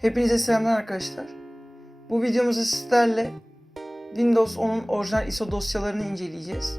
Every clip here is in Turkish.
Hepinize selamlar arkadaşlar. Bu videomuzda sizlerle Windows 10'un orijinal ISO dosyalarını inceleyeceğiz.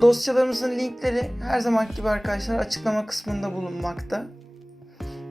Dosyalarımızın linkleri her zamanki gibi arkadaşlar açıklama kısmında bulunmakta.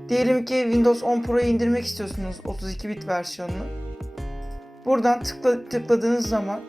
Diyelim ki Windows 10 Pro'yu indirmek istiyorsunuz 32 bit versiyonunu. Buradan tıkla, tıkladığınız zaman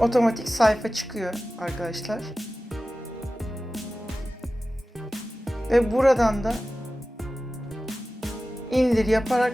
otomatik sayfa çıkıyor arkadaşlar. Ve buradan da indir yaparak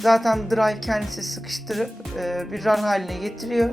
zaten Drive kendisi sıkıştırıp e, bir RAR haline getiriyor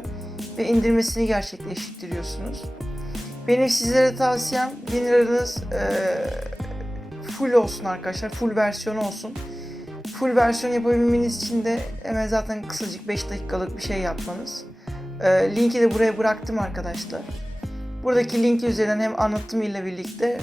ve indirmesini gerçekleştiriyorsunuz. Benim sizlere tavsiyem WinRAR'ınız e, full olsun arkadaşlar. Full versiyonu olsun. Full versiyon yapabilmeniz için de hemen zaten kısacık 5 dakikalık bir şey yapmanız. E, linki de buraya bıraktım arkadaşlar. Buradaki linki üzerinden hem anlatım ile birlikte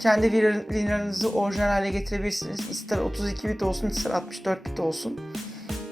kendi WinRAR'ınızı orijinal hale getirebilirsiniz. İster 32 bit olsun ister 64 bit olsun.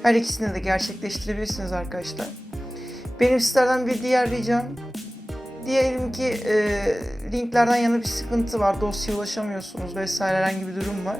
Her ikisini de gerçekleştirebilirsiniz arkadaşlar. Benim sizlerden bir diğer ricam diyelim ki e, linklerden yana bir sıkıntı var, dosyaya ulaşamıyorsunuz vesaire herhangi bir durum var.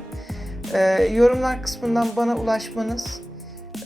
E, yorumlar kısmından bana ulaşmanız.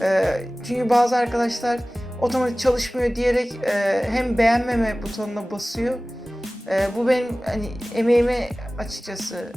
E, çünkü bazı arkadaşlar otomatik çalışmıyor diyerek e, hem beğenmeme butonuna basıyor. E, bu benim hani emeğimi açıkçası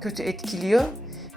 kötü etkiliyor.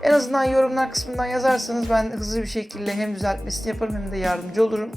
En azından yorumlar kısmından yazarsanız ben hızlı bir şekilde hem düzeltmesini yaparım hem de yardımcı olurum.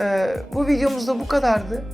E, bu videomuz da bu kadardı.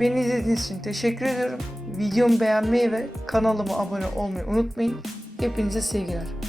Beni izlediğiniz için teşekkür ediyorum. Videomu beğenmeyi ve kanalıma abone olmayı unutmayın. Hepinize sevgiler.